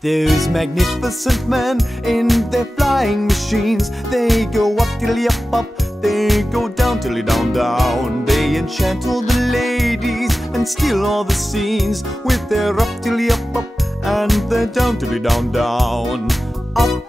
Those magnificent men in their flying machines, they go up tilly up up, they go down tilly down down. They enchant all the ladies and steal all the scenes with their up tilly up up and their down tilly down down. Up,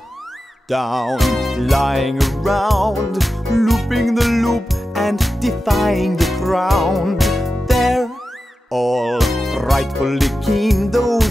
down, flying around, looping the loop and defying the ground. They're all rightfully keen,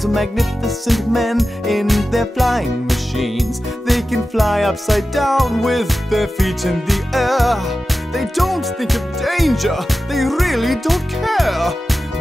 those magnificent men in their flying machines. They can fly upside down with their feet in the air. They don't think of danger, they really don't care.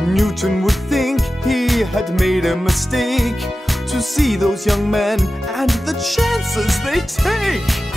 Newton would think he had made a mistake to see those young men and the chances they take.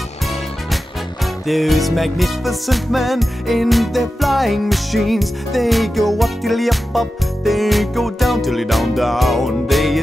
Those magnificent men in their flying machines, they go up tilly up up, they go down tilly down down.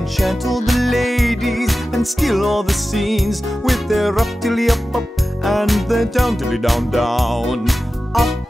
They the ladies and steal all the scenes with their up tilly up up and their down tilly down down. Up,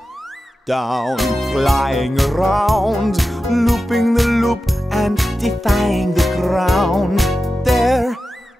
down, flying around, looping the loop and defying the ground. They're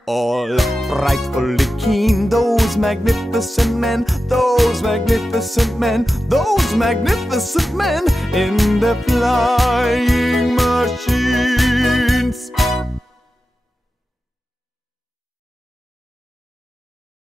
all rightfully keen, those magnificent men, those magnificent men, those magnificent men in their flying